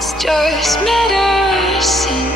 Stars matter. Sin.